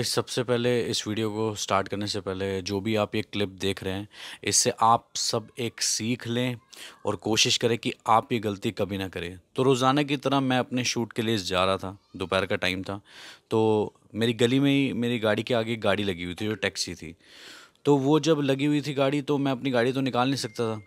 इस सबसे पहले इस वीडियो को स्टार्ट करने से पहले जो भी आप ये क्लिप देख रहे हैं, इससे आप सब एक सीख लें और कोशिश करें कि आप ये गलती कभी ना करें। तो रोज़ाना की तरह मैं अपने शूट के लिए जा रहा था, दोपहर का टाइम था तो मेरी गली में ही, मेरी गाड़ी के आगे गाड़ी लगी हुई थी, जो टैक्सी थी। तो वो जब लगी हुई थी गाड़ी तो मैं अपनी गाड़ी तो निकाल नहीं सकता था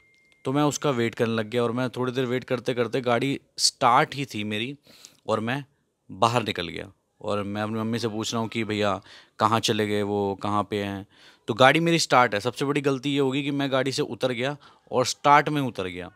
तो मैं उसका वेट करने लग गया और मैं थोड़ी देर वेट करते करते गाड़ी स्टार्ट ही थी मेरी और मैं बाहर निकल गया। और मैं अपनी मम्मी से पूछ रहा हूँ कि भैया, कहाँ चले गए वो, कहाँ पे हैं? तो गाड़ी मेरी स्टार्ट है। सबसे बड़ी गलती ये होगी कि मैं गाड़ी से उतर गया और स्टार्ट में उतर गया।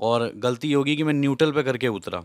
और गलती ये होगी कि मैं न्यूट्रल पे करके उतरा,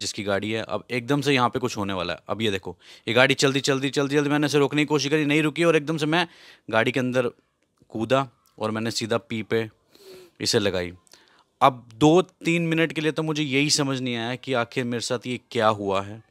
जिसकी गाड़ी है। अब एकदम से यहाँ पे कुछ होने वाला है। अब ये देखो, ये गाड़ी चलती चलती चलती जल्दी मैंने इसे रोकने की कोशिश करी, नहीं रुकी और एकदम से मैं गाड़ी के अंदर कूदा और मैंने सीधा पी पे इसे लगाई। अब दो तीन मिनट के लिए तो मुझे यही समझ नहीं आया कि आखिर मेरे साथ ये क्या हुआ है।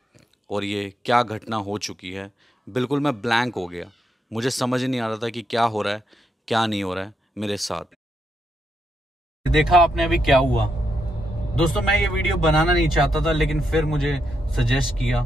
और ये क्या घटना हो चुकी है, बिल्कुल मैं ब्लैंक हो गया। मुझे समझ नहीं आ रहा था कि क्या हो रहा है, क्या नहीं हो रहा है मेरे साथ। देखा आपने अभी क्या हुआ? दोस्तों, मैं ये वीडियो बनाना नहीं चाहता था, लेकिन फिर मुझे सजेस्ट किया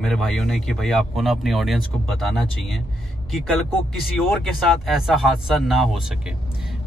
मेरे भाइयों ने कि भाई आपको ना अपनी ऑडियंस को बताना चाहिए कि कल को किसी और के साथ ऐसा हादसा ना हो सके।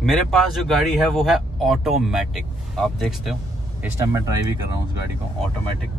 मेरे पास जो गाड़ी है, वो है ऑटोमेटिक आप देखते हो, इस टाइम मैं ड्राइव ही कर रहा हूँ उस गाड़ी को ऑटोमेटिक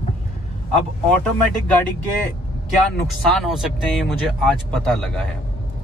अब ऑटोमेटिक गाड़ी के क्या नुकसान हो सकते हैं, ये मुझे आज पता लगा है।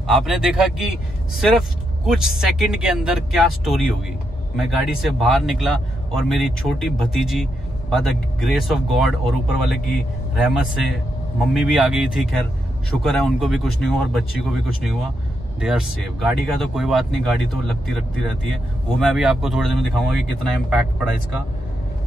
आपने देखा कि सिर्फ़ कुछ सेकंड के अंदर क्या स्टोरी होगी? मैं गाड़ी से बाहर निकला और मेरी छोटी भतीजी by the grace of God और ऊपर वाले की रहमत से मम्मी भी आ गई थी। खैर, शुक्र है, उनको भी कुछ नहीं हुआ और बच्ची को भी कुछ नहीं हुआ। दे आर सेफ़ गाड़ी का तो कोई बात नहीं, गाड़ी तो लगती रखती रहती है। वो मैं अभी आपको थोड़ी देर में दिखाऊँगा कि कितना इम्पैक्ट पड़ा इसका।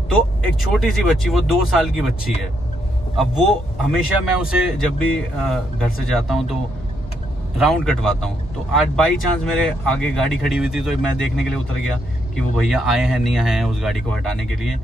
तो एक छोटी सी बच्ची, वो दो साल की बच्ची है। अब वो हमेशा मैं उसे जब भी घर से जाता हूँ तो राउंड कटवाता हूँ। तो आज बाई चांस मेरे आगे गाड़ी खड़ी हुई थी तो मैं देखने के लिए उतर गया कि वो भैया आए हैं, नहीं आए हैं उस गाड़ी को हटाने के लिए।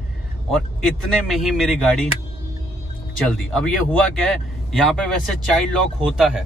और इतने में ही मेरी गाड़ी चल दी। अब ये हुआ क्या है, यहाँ पे वैसे चाइल्ड लॉक होता है।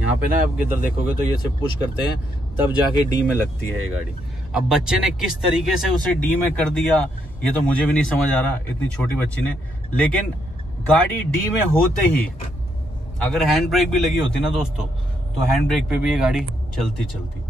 यहाँ पे ना, अब इधर देखोगे तो ये से पुश करते हैं, तब जाके डी में लगती है ये गाड़ी। अब बच्चे ने किस तरीके से उसे डी में कर दिया, ये तो मुझे भी नहीं समझ आ रहा, इतनी छोटी बच्ची ने। लेकिन गाड़ी डी में होते ही, अगर हैंड ब्रेक भी लगी होती ना दोस्तों तो हैंड ब्रेक पे भी ये गाड़ी चलती चलती।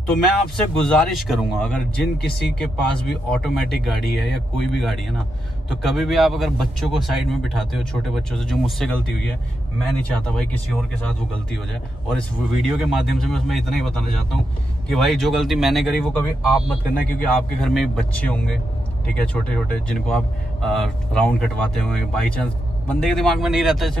तो मैं आपसे गुजारिश करूँगा, अगर जिन किसी के पास भी ऑटोमेटिक गाड़ी है या कोई भी गाड़ी है ना तो कभी भी आप अगर बच्चों को साइड में बिठाते हो, छोटे बच्चों से, जो मुझसे गलती हुई है, मैं नहीं चाहता भाई किसी और के साथ वो गलती हो जाए। और इस वीडियो के माध्यम से मैं उसमें इतना ही बताना चाहता हूँ कि भाई, जो गलती मैंने करी, वो कभी आप मत करना, क्योंकि आपके घर में बच्चे होंगे, ठीक है छोटे छोटे जिनको आप राउंड कटवाते होंगे बाई चांस बंदे के दिमाग में नहीं रहता जैसे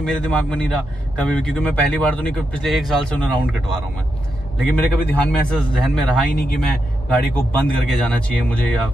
मेरे दिमाग में नहीं रहा कभी भी, क्योंकि मैं पहली बार तो नहीं पिछले एक साल से उन्हें राउंड कटवा रहा हूँ मैं। लेकिन मेरे कभी ध्यान में ऐसा जहन में रहा ही नहीं कि मैं गाड़ी को बंद करके जाना चाहिए मुझे या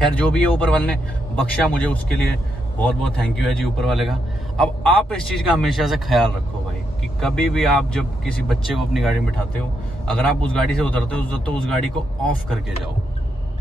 खैर, जो भी है ऊपर वाले ने बख्शा मुझे उसके लिए। बहुत बहुत थैंक यू है जी ऊपर वाले का। अब आप इस चीज़ का हमेशा से ख्याल रखो भाई, कि कभी भी आप जब किसी बच्चे को अपनी गाड़ी में बिठाते हो, अगर आप उस गाड़ी से उतरते हो तो उस गाड़ी को ऑफ़ करके जाओ।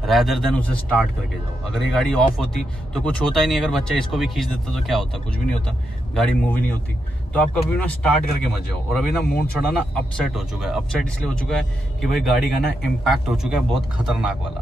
रैदर देन उसे स्टार्ट करके जाओ। अगर ये गाड़ी ऑफ़ होती तो कुछ होता ही नहीं। अगर बच्चा इसको भी खींच देता तो क्या होता? कुछ भी नहीं होता। गाड़ी मूव ही नहीं होती। तो आप कभी ना स्टार्ट करके मत जाओ। और अभी ना मूड थोड़ा ना अपसेट हो चुका है। अपसेट इसलिए हो चुका है कि भाई गाड़ी का ना इम्पैक्ट हो चुका है, बहुत खतरनाक वाला।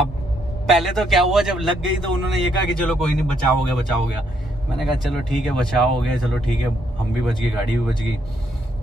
अब पहले तो क्या हुआ, जब लग गई तो उन्होंने ये कहा कि चलो कोई नहीं, बचाव हो गया, बचाव हो गया। मैंने कहा, चलो ठीक है, बचाव हो गया, चलो ठीक है, हम भी बच गए, गाड़ी भी बच गई।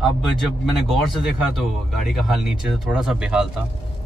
अब जब मैंने गौर से देखा तो गाड़ी का हाल नीचे से थोड़ा सा बेहाल था।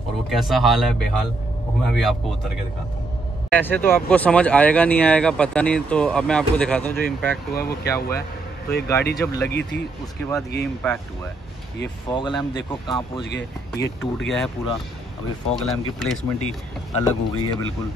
और वो कैसा हाल है, बेहाल? वो मैं अभी आपको उतर के दिखाता हूँ। ऐसे तो आपको समझ आएगा, नहीं आएगा, पता नहीं। तो अब मैं आपको दिखाता हूँ जो इम्पैक्ट हुआ है, वो क्या हुआ है। तो ये गाड़ी जब लगी थी, उसके बाद ये इम्पैक्ट हुआ है। ये फॉग लैम्प देखो कहाँ पहुँच गए। ये टूट गया है पूरा। अब ये फॉग लैम्प की प्लेसमेंट ही अलग हो गई है बिल्कुल।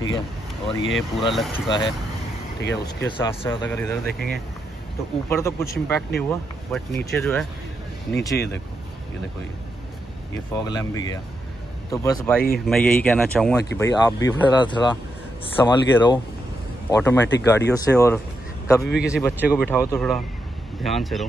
ठीक है? और ये पूरा लग चुका है। ठीक है? उसके साथ साथ अगर इधर देखेंगे तो ऊपर तो कुछ इम्पैक्ट नहीं हुआ बट नीचे जो है, नीचे ये देखो। ये देखो ये। ये फॉग लैम्प भी गया। तो बस भाई, मैं यही कहना चाहूँगा कि भाई, आप भी थोड़ा थोड़ा संभल के रहो ऑटोमेटिक गाड़ियों से और कभी भी किसी बच्चे को बिठाओ तो थोड़ा ध्यान से रहो।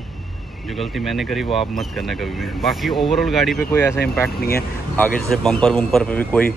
जो गलती मैंने करी, वो आप मत करना कभी भी। बाकी ओवरऑल गाड़ी पे कोई ऐसा इम्पैक्ट नहीं है। आगे जैसे बम्पर वम्पर पे भी कोई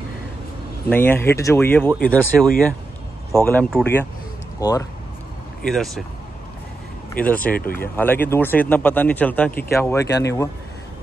नहीं है। हिट जो हुई है, वो इधर से हुई है। फॉग लैम्प टूट गया और इधर से इधर से हिट हुई है। हालाँकि दूर से इतना पता नहीं चलता कि क्या हुआ, क्या नहीं हुआ।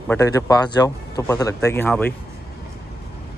बट अगर जब पास जाओ तो पता लगता है कि हाँ भाई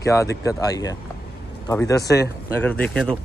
क्या दिक्कत आई है। अब इधर से अगर देखें तो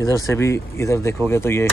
इधर से भी इधर देखोगे तो ये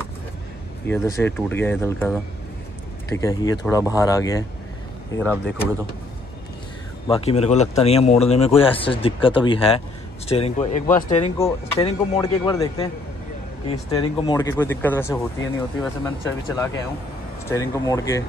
ये इधर से टूट गया इधर का। ठीक है, ये थोड़ा बाहर आ गया है। अगर आप देखोगे तो। बाकी मेरे को लगता नहीं है मोड़ने में कोई ऐसी दिक्कत अभी है। स्टेयरिंग को एक बार स्टेयरिंग को स्टेयरिंग को मोड़ के एक बार देखते हैं कि स्टेयरिंग को मोड़ के कोई दिक्कत वैसे होती है नहीं होती। वैसे मैंने अभी चला के आया हूँ। स्टेयरिंग को मोड़ के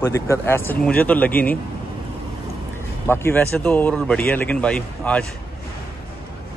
कोई दिक्कत ऐसे, मुझे तो लगी नहीं। बाकी वैसे तो ओवरऑल बढ़िया है, लेकिन भाई, आज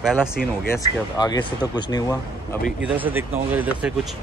पहला सीन हो गया इसके बाद। आगे से तो कुछ नहीं हुआ। अभी इधर से देखता हूँ, अगर इधर से कुछ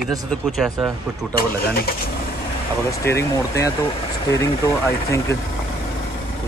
इधर से तो कुछ ऐसा कुछ टूटा हुआ लगा नहीं। अब अगर स्टेयरिंग मोड़ते हैं तो स्टेयरिंग तो आई थिंक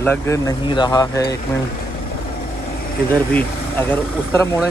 लग नहीं रहा है। एक मिनट इधर भी, अगर उस तरफ़ मोड़ें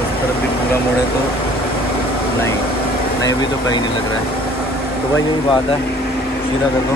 उस तरफ़ भी पूरा मोड़े तो नहीं। नहीं, अभी तो कहीं नहीं लग रहा है। तो भाई, यही बात है। सीधा कर दो।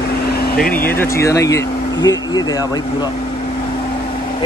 लेकिन ये जो चीज़ है ना, ये ये ये गया भाई पूरा।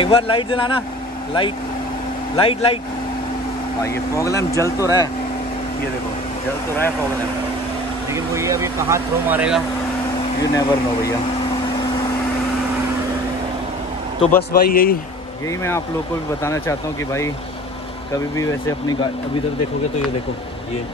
एक बार लाइट जलाना। लाइट लाइट लाइट हाँ ये प्रॉब्लम जल तो रहा है। ये देखो, जल तो रहा है प्रॉब्लम लेकिन वो ये अभी कहाँ थ्रो मारेगा? यू नेवर नो भैया। तो बस भाई यही यही मैं आप लोग को भी बताना चाहता हूँ कि भाई, कभी भी वैसे अपनी गाड़ी अभी इधर देखोगे तो ये देखो, ये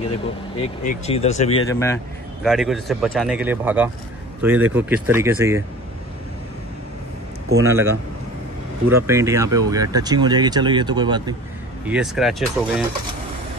ये देखो, एक एक चीज़ इधर से भी है जब मैं गाड़ी को जैसे बचाने के लिए भागा। तो ये देखो किस तरीके से ये कोना लगा। पूरा पेंट यहाँ पे हो गया। टचिंग हो जाएगी। चलो, ये तो कोई बात नहीं। ये स्क्रैचेस हो गए हैं।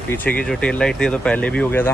पीछे की जो टेल लाइट थी तो पहले भी हो गया था।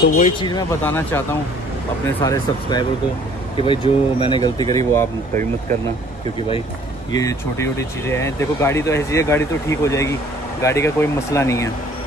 तो वही चीज़ मैं बताना चाहता हूँ अपने सारे सब्सक्राइबर को कि भाई जो मैंने गलती करी, वो आप कभी मत करना। क्योंकि भाई, ये छोटी छोटी चीज़ें हैं। देखो, गाड़ी तो ऐसी है, गाड़ी तो ठीक हो जाएगी। गाड़ी का कोई मसला नहीं है।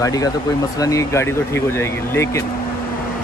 गाड़ी का तो कोई मसला नहीं है, गाड़ी तो ठीक हो जाएगी, लेकिन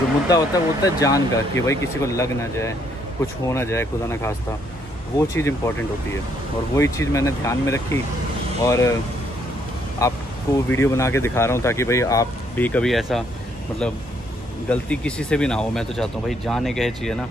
जो मुद्दा होता है, वो होता है जान का, कि भाई किसी को लग ना जाए, कुछ हो ना जाए, खुदा ना खास्ता, वो चीज़ इंपॉर्टेंट होती है। और वही चीज़ मैंने ध्यान में रखी, और आपको वीडियो बना के दिखा रहा हूँ, ताकि भाई आप भी कभी ऐसा मतलब गलती किसी से भी ना हो, मैं तो चाहता हूँ भाई जान एक चाहिए ना,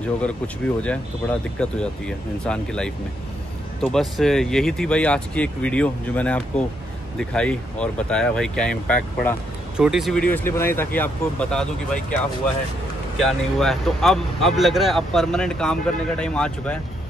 जो अगर कुछ भी हो जाए तो बड़ा दिक्कत हो जाती है इंसान की लाइफ में। तो बस यही थी भाई आज की एक वीडियो, जो मैंने आपको दिखाई और बताया भाई क्या इम्पैक्ट पड़ा। छोटी सी वीडियो इसलिए बनाई ताकि आपको बता दूँ कि भाई क्या हुआ है, क्या नहीं हुआ है। तो अब अब लग रहा है, अब परमानेंट काम करने का टाइम आ चुका है।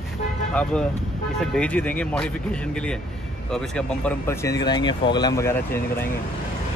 अब इसे भेज ही देंगे मॉडिफिकेशन के लिए। तो अब इसका बम्पर वम्पर चेंज कराएँगे फॉग वगैरह चेंज कराएँगे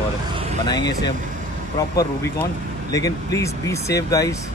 और बनाएँगे इसे अब प्रॉपर रूबीकॉन लेकिन please be safe guys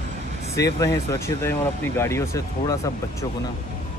safe रहें, सुरक्षित रहें और अपनी गाड़ियों से थोड़ा सा बच्चों को ना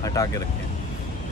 हटा के रखें।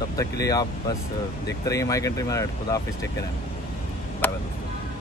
तब तक के लिए आप बस देखते रहिए माई कंट्री में खुदा हाफिज़ टेक करें बाय बाय